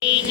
Thank.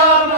Adam.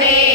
morning.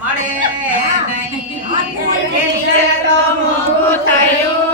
મળે નહીં. એટલે તો મોગું થયું.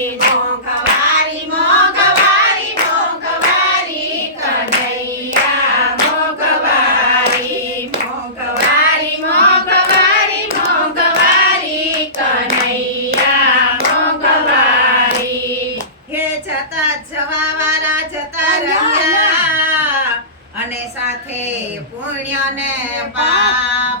અને સાથે પુણ્ય ને પાપ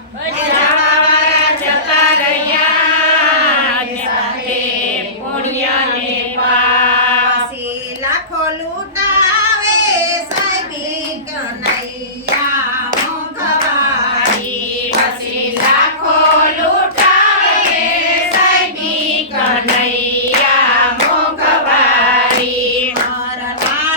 જતા પુણ્ય ને પાપ. લાખો લૂટા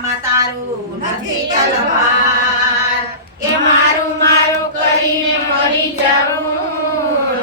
આમાં તારું નથી તલવાર. એ મારું મારું કરીને મરી જાઉં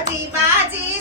હજી બાજી